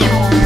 You.